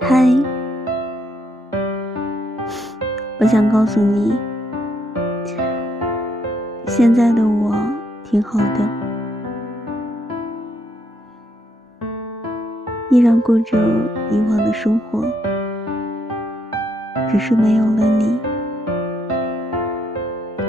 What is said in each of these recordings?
嗨，我想告诉你，现在的我挺好的，依然过着以往的生活，只是没有了你，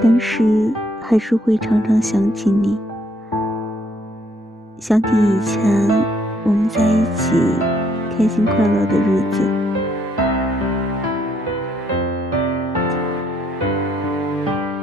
但是还是会常常想起你，想起以前我们在一起。开心快乐的日子，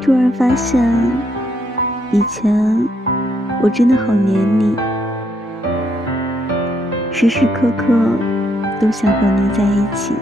突然发现，以前我真的好黏你，时时刻刻都想和你在一起，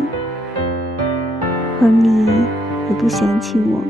而你也不嫌弃我。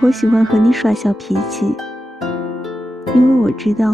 我喜欢和你耍小脾气，因为我知道。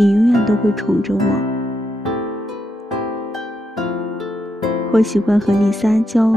你永远都会宠着我。我喜欢和你撒娇，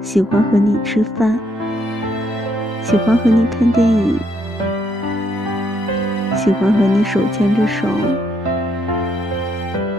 喜欢和你吃饭，喜欢和你看电影，喜欢和你手牵着手，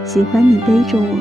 喜欢你背着我。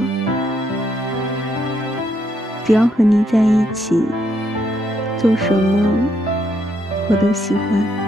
只要和你在一起，做什么我都喜欢。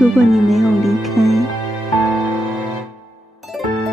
如果你没有离开，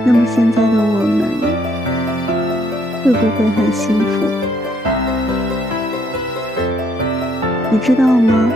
那么现在的我们会不会很幸福？你知道吗？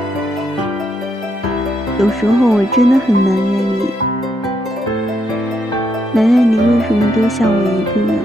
有时候我真的很埋怨你，埋怨你为什么丢下我一个人，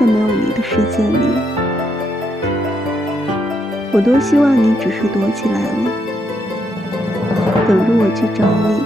在没有你的世界里，我多希望你只是躲起来了。等着我去找你。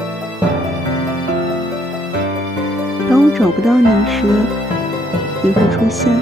当我找不到你时，你会出现，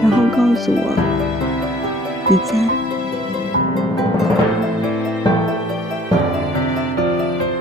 然后告诉我你在。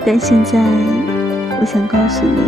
但现在，我想告诉你，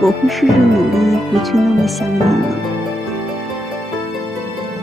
我会试着努力不去那么想你了。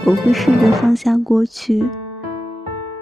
我会试着放下过去。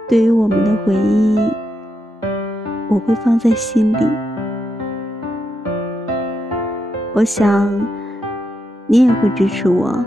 对于我们的回忆，我会放在心里。我想，你也会支持我，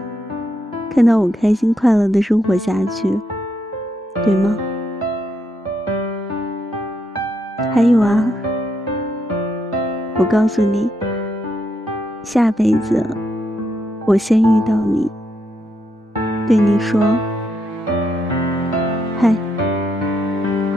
看到我开心快乐的生活下去，对吗？还有啊，我告诉你，下辈子我先遇到你，对你说，嗨。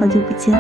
好久不见，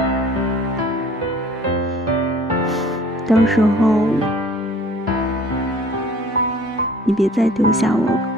到时候你别再丢下我了。